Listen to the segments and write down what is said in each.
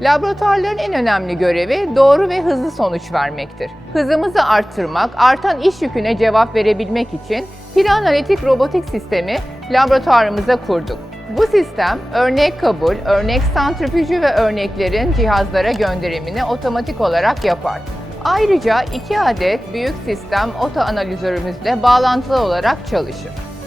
Laboratuvarların en önemli görevi doğru ve hızlı sonuç vermektir. Hızımızı arttırmak, artan iş yüküne cevap verebilmek için Piri Analitik Robotik Sistemi laboratuvarımıza kurduk. Bu sistem örnek kabul, örnek santrifüjü ve örneklerin cihazlara gönderimini otomatik olarak yapar. Ayrıca iki adet büyük sistem oto analizörümüzle bağlantılı olarak çalışır.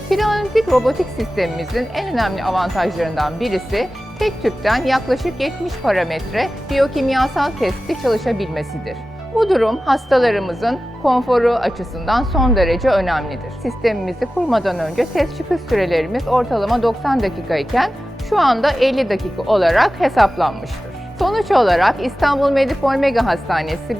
Piranalitik robotik sistemimizin en önemli avantajlarından birisi tek tüpten yaklaşık 70 parametre biyokimyasal testi çalışabilmesidir. Bu durum hastalarımızın konforu açısından son derece önemlidir. Sistemimizi kurmadan önce test çıkış sürelerimiz ortalama 90 dakika iken şu anda 50 dakika olarak hesaplanmıştır. Sonuç olarak İstanbul Medipol Mega Hastanesi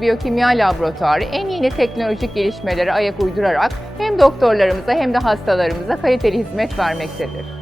Biyokimya Laboratuvarı en yeni teknolojik gelişmelere ayak uydurarak hem doktorlarımıza hem de hastalarımıza kaliteli hizmet vermektedir.